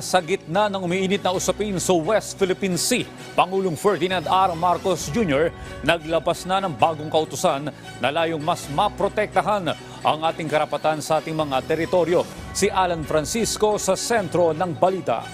Sa gitna ng umiinit na usapin sa West Philippine Sea, Pangulong Ferdinand R. Marcos Jr. naglabas na ng bagong kautusan na layong mas maprotektahan ang ating karapatan sa ating mga teritoryo. Si Alan Francisco sa sentro ng balita.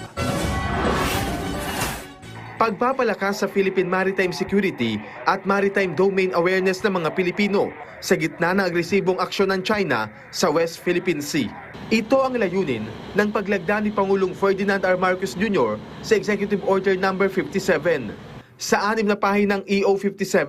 Pagpapalakas sa Philippine Maritime Security at Maritime Domain Awareness ng mga Pilipino sa gitna ng agresibong aksyon ng China sa West Philippine Sea. Ito ang layunin ng paglagda ni Pangulong Ferdinand R. Marcos Jr. sa Executive Order No. 57. Sa anim na pahinang EO57,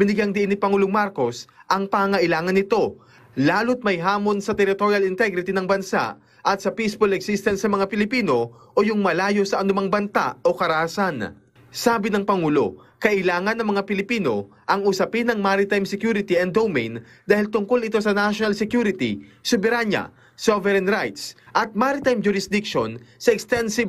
binigyang diin ni Pangulong Marcos ang pangailangan nito, lalo't may hamon sa territorial integrity ng bansa at sa peaceful existence sa mga Pilipino o yung malayo sa anumang banta o karahasan. Sabi ng Pangulo, kailangan ng mga Pilipino ang usapin ng maritime security and domain dahil tungkol ito sa national security, soberanya, sovereign rights at maritime jurisdiction sa extensive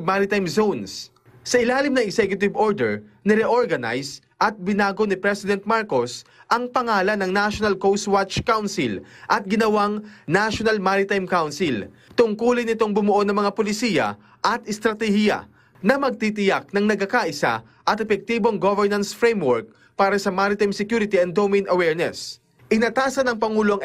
maritime zones. Sa ilalim ng executive order, nireorganize at binago ni President Marcos ang pangalan ng National Coast Watch Council at ginawang National Maritime Council. Tungkulin itong bumuo ng mga pulisiya at estratehiya na magtitiyak ng nagkakaisa at epektibong governance framework para sa maritime security and domain awareness. Inatasan ng Pangulo ang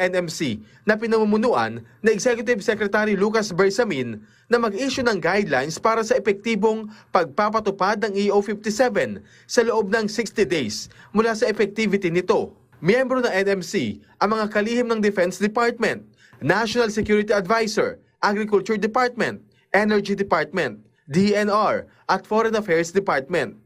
NMC na pinamumunuan na Executive Secretary Lucas Bersamin na mag-issue ng guidelines para sa epektibong pagpapatupad ng EO57 sa loob ng 60 days mula sa effectivity nito. Miyembro ng NMC ang mga kalihim ng Defense Department, National Security Advisor, Agriculture Department, Energy Department, DNR at Foreign Affairs Department.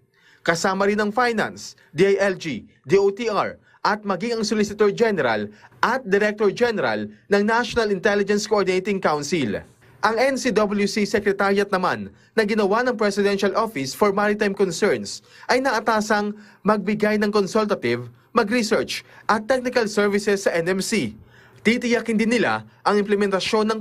Kasama rin ang Finance, DILG, DOTR at maging ang Solicitor General at Director General ng National Intelligence Coordinating Council. Ang NCWC Secretariat naman na ginawa ng Presidential Office for Maritime Concerns ay naatasang magbigay ng consultative, mag-research at technical services sa NMC. Titiyakin din nila ang implementasyon ng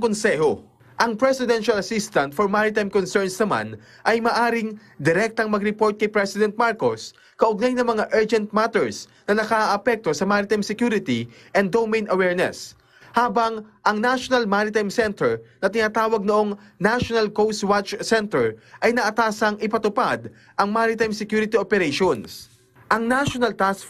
konseho. Ang Presidential Assistant for Maritime Concerns naman ay maaring direktang mag-report kay President Marcos kaugnay ng mga urgent matters na nakaaapekto sa maritime security and domain awareness. Habang ang National Maritime Center na tinatawag noong National Coast Watch Center ay naatasang ipatupad ang maritime security operations ang National Task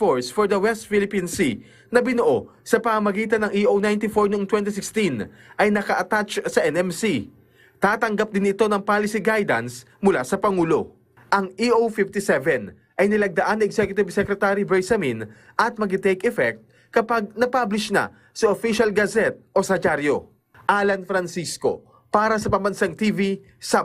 Force for the West Philippine Sea na binuo sa pamagitan ng E EO94 noong 2016 ay naka-attach sa NMC. Tatanggap din ito ng policy guidance mula sa Pangulo. Ang E EO57 ay nilagdaan ni Executive Secretary Bersamin at mag-take effect kapag na-publish na sa Official Gazette o sa dyaryo. Alan Francisco para sa Pambansang TV sa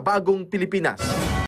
Bagong Pilipinas.